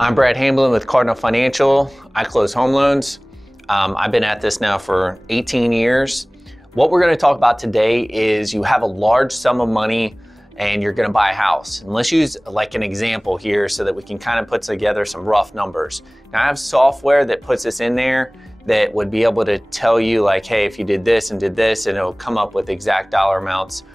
I'm Brad Hamblen with Cardinal Financial. I close home loans. Um, I've been at this now for 18 years. What we're going to talk about today is you have a large sum of money and you're going to buy a house. And let's use like an example here so that we can kind of put together some rough numbers. Now I have software that puts this in there that would be able to tell you like, hey, if you did this and did this, and it'll come up with exact dollar amounts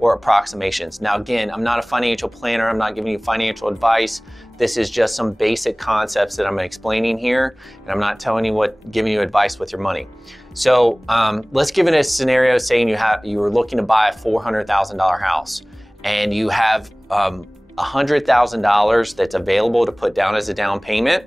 or approximations. Now again, I'm not a financial planner, I'm not giving you financial advice. This is just some basic concepts that I'm explaining here, and I'm not telling you what, giving you advice with your money. So um, let's give it a scenario saying you have you were looking to buy a $400,000 house and you have um, $100,000 that's available to put down as a down payment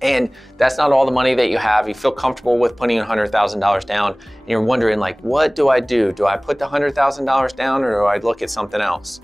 and that's not all the money that you have. You feel comfortable with putting $100,000 down and you're wondering like, what do I do? Do I put the $100,000 down or do I look at something else?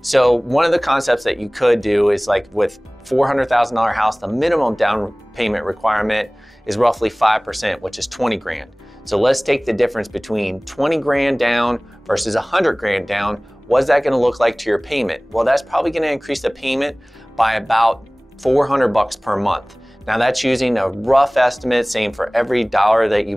So one of the concepts that you could do is like with $400,000 house, the minimum down payment requirement is roughly 5%, which is 20 grand. So let's take the difference between 20 grand down versus 100 grand down. What's that gonna look like to your payment? Well, that's probably gonna increase the payment by about 400 bucks per month. Now that's using a rough estimate saying for every dollar that you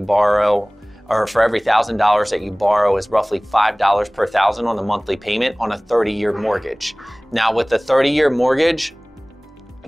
borrow or for every thousand dollars that you borrow is roughly five dollars per thousand on the monthly payment on a 30-year mortgage. Now with the 30-year mortgage,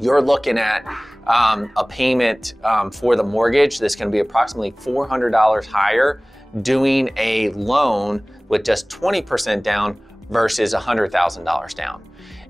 you're looking at um, a payment um, for the mortgage that's going to be approximately $400 higher doing a loan with just 20% down versus $100,000 down.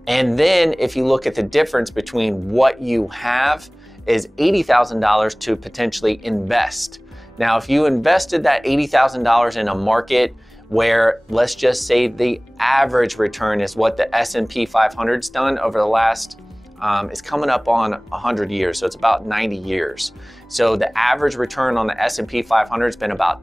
And then if you look at the difference between what you have is $80,000 to potentially invest. Now, if you invested that $80,000 in a market where let's just say the average return is what the S&P 500's done over the last um, is coming up on 100 years, so it's about 90 years. So the average return on the S&P 500 has been about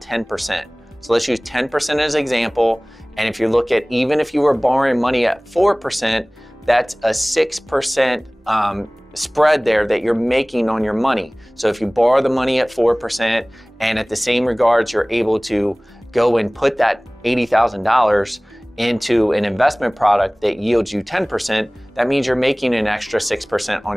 10%. So let's use 10% as an example. And if you look at even if you were borrowing money at 4%, that's a 6% um, spread there that you're making on your money. So if you borrow the money at 4% and at the same regards, you're able to go and put that $80,000 into an investment product that yields you 10%, that means you're making an extra 6% on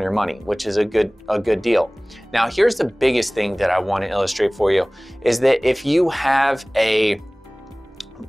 your money, which is a good, a good deal. Now, here's the biggest thing that I want to illustrate for you is that if you have a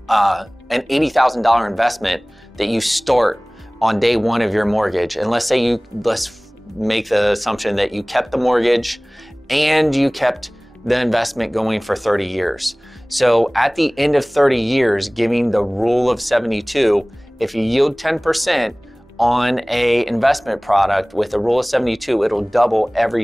uh, an $80,000 investment that you start on day one of your mortgage, and let's say you, let's make the assumption that you kept the mortgage and you kept the investment going for 30 years. So at the end of 30 years, giving the rule of 72, if you yield 10% on a investment product with a rule of 72, it'll double every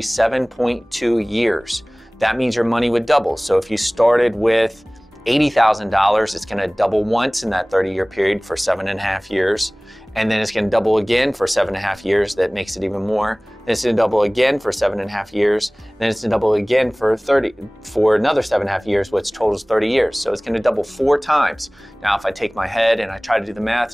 7.2 years. That means your money would double. So if you started with $80,000, it's gonna double once in that 30 year period for seven and a half years and then it's gonna double again for seven and a half years. That makes it even more. Then it's gonna double again for seven and a half years. Then it's gonna double again for 30, for another seven and a half years, which totals 30 years. So it's gonna double four times. Now, if I take my head and I try to do the math,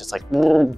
it's like,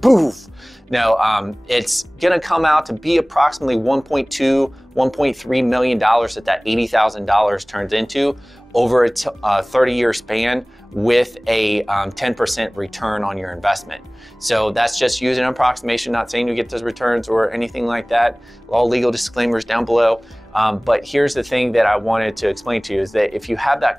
poof. No, um, it's gonna come out to be approximately 1.2, 1.3 million dollars that that $80,000 turns into over a 30 year span with a 10% um, return on your investment. So that's just using an approximation, not saying you get those returns or anything like that. All legal disclaimers down below. Um, but here's the thing that I wanted to explain to you is that if you have that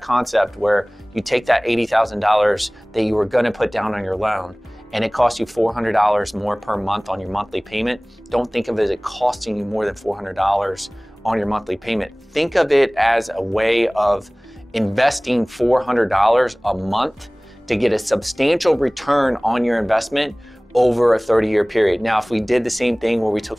concept where you take that $80,000 that you were gonna put down on your loan and it costs you $400 more per month on your monthly payment, don't think of it as costing you more than $400 on your monthly payment. Think of it as a way of investing $400 a month to get a substantial return on your investment over a 30 year period. Now, if we did the same thing where we took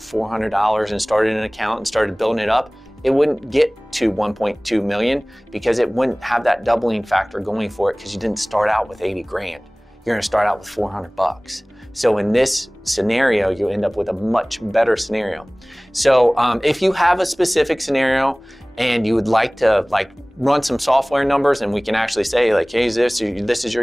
$400 and started an account and started building it up, it wouldn't get to 1.2 million because it wouldn't have that doubling factor going for it because you didn't start out with 80 grand. You're gonna start out with 400 bucks. So in this scenario, you end up with a much better scenario. So um, if you have a specific scenario and you would like to like run some software numbers and we can actually say like, hey, this, this is your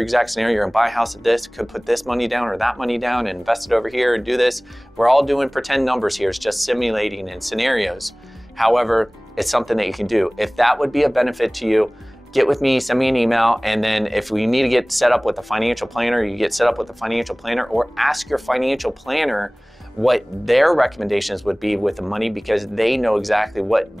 exact scenario, you're gonna buy a house at this, could put this money down or that money down and invest it over here and do this. We're all doing pretend numbers here, it's just simulating in scenarios. However, it's something that you can do. If that would be a benefit to you, get with me, send me an email, and then if we need to get set up with a financial planner, you get set up with a financial planner or ask your financial planner what their recommendations would be with the money because they know exactly what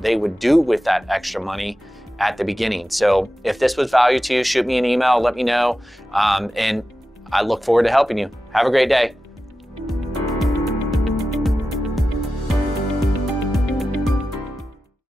they would do with that extra money at the beginning. So if this was value to you, shoot me an email, let me know. Um, and I look forward to helping you. Have a great day.